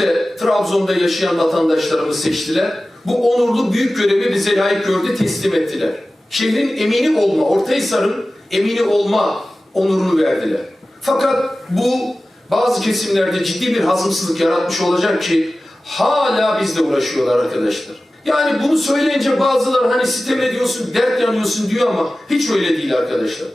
de Trabzon'da yaşayan vatandaşlarımız seçtiler. Bu onurlu büyük görevi bize layık gördü, teslim ettiler. Şehrin emini olma, Ortahisar'ın emini olma onurunu verdiler. Fakat bu bazı kesimlerde ciddi bir hazımsızlık yaratmış olacak ki hala bizle uğraşıyorlar arkadaşlar. Yani bunu söyleyince bazıları hani sitem ediyorsun, dert yanıyorsun diyor ama hiç öyle değil arkadaşlar.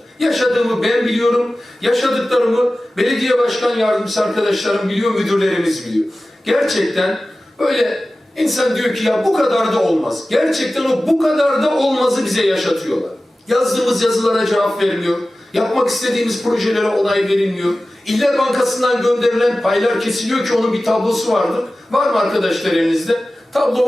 Yaşadığımı ben biliyorum, yaşadıklarımı belediye başkan yardımcısı arkadaşlarım biliyor, müdürlerimiz biliyor. Gerçekten böyle insan diyor ki ya bu kadar da olmaz. Gerçekten o bu kadar da olmazı bize yaşatıyorlar. Yazdığımız yazılara cevap vermiyor. Yapmak istediğimiz projelere onay verilmiyor. İller Bankası'ndan gönderilen paylar kesiliyor ki onun bir tablosu vardır. Var mı arkadaşlar elinizde? Tablo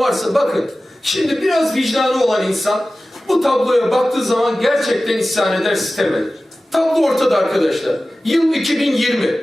varsa bakın. Şimdi biraz vicdanı olan insan bu tabloya baktığı zaman gerçekten isyan eder, eder. Tablo ortada arkadaşlar. Yıl 2020.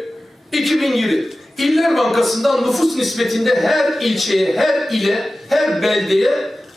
2020. İller Bankası'ndan nüfus nispetinde her ilçeye, her ile, her beldeye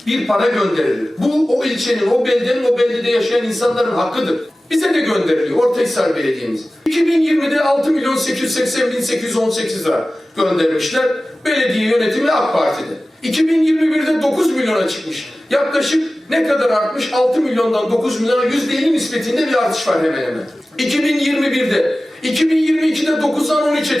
bir para gönderilir. Bu o ilçenin, o beldenin, o beldede yaşayan insanların hakkıdır. Bize de gönderiliyor Ortahisar Belediye'miz. 2020'de 6 milyon 880 bin 818 lira göndermişler. Belediye yönetimi AK Parti'de. 2021'de 9 milyona çıkmış. Yaklaşık ne kadar artmış? 6 milyondan 9 milyona %50 nispetinde bir artış var hemen hemen. 2021'de, 2022'de 9'dan 13'e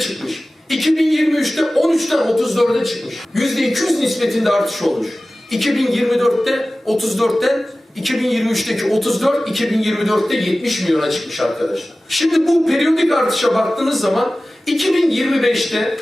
çıkmış. 2023'te 13'ten 34'e çıkmış. %200 nispetinde artış olmuş. 2024'te 34'ten 2023'teki 34, 2024'te 70 milyona çıkmış arkadaşlar. Şimdi bu periyodik artışa baktığınız zaman 2025'te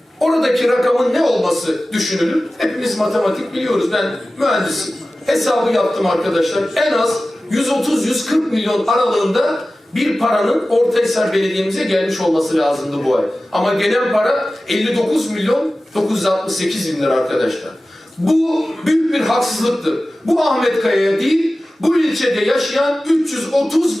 oradaki rakamın ne olması düşünülür? Hepimiz matematik biliyoruz. Ben mühendisim. Hesabı yaptım arkadaşlar. En az 130-140 milyon aralığında bir paranın Ortahisar Belediye'mize gelmiş olması lazımdı bu ay. Ama gelen para 59 milyon 968 bin lira arkadaşlar. Bu büyük bir haksızlıktır. Bu Ahmet Kaya'ya değil, bu ilçede yaşayan 330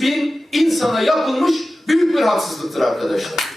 bin insana yapılmış büyük bir haksızlıktır arkadaşlar.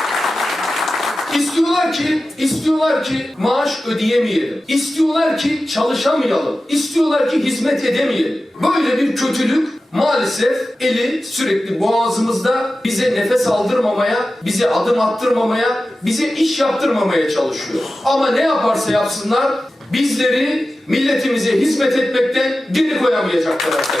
Ki, istiyorlar ki maaş ödeyemeyelim. İstiyorlar ki çalışamayalım. İstiyorlar ki hizmet edemeyelim. Böyle bir kötülük maalesef eli sürekli boğazımızda bize nefes aldırmamaya, bize adım attırmamaya, bize iş yaptırmamaya çalışıyor. Ama ne yaparsa yapsınlar bizleri milletimize hizmet etmekten geri koyamayacaklar arkadaşlar.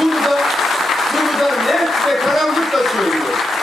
Bunu da, bunu da net ve karanlıkla söylüyorum.